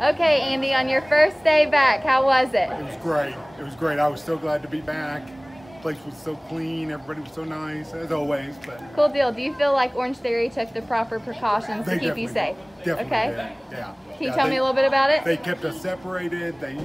Okay, Andy, on your first day back, how was it? It was great. It was great. I was so glad to be back. The place was so clean. Everybody was so nice, as always. But Cool deal. Do you feel like Orangetheory took the proper precautions to keep you safe? did. Definitely okay. did. Yeah. Can you Yeah, tell they- me a little bit about it? They kept us separated. They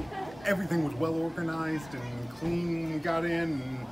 everything was well organized and clean. We got in and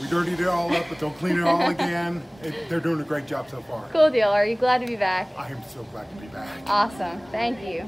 we dirtied it all up, but they'll clean it all again. It, they're doing a great job so far. Cool deal. Are you glad to be back? I am so glad to be back. Awesome. Thank you.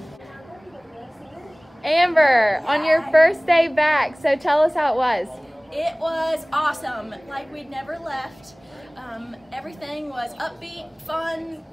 Amber, on your first day back, so tell us how it was. It was awesome. Like we'd never left. Um, everything was upbeat, fun,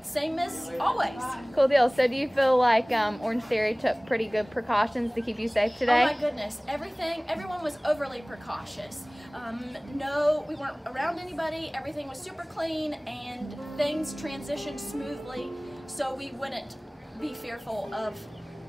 same as always. Cool deal. So do you feel like um, Orangetheory took pretty good precautions to keep you safe today? Oh my goodness, everything, everyone was overly precautious. Um, no, we weren't around anybody. Everything was super clean and things transitioned smoothly so we wouldn't be fearful of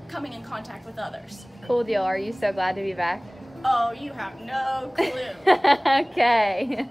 coming in contact with others. Cool deal. Are you so glad to be back? Oh, you have no clue. okay.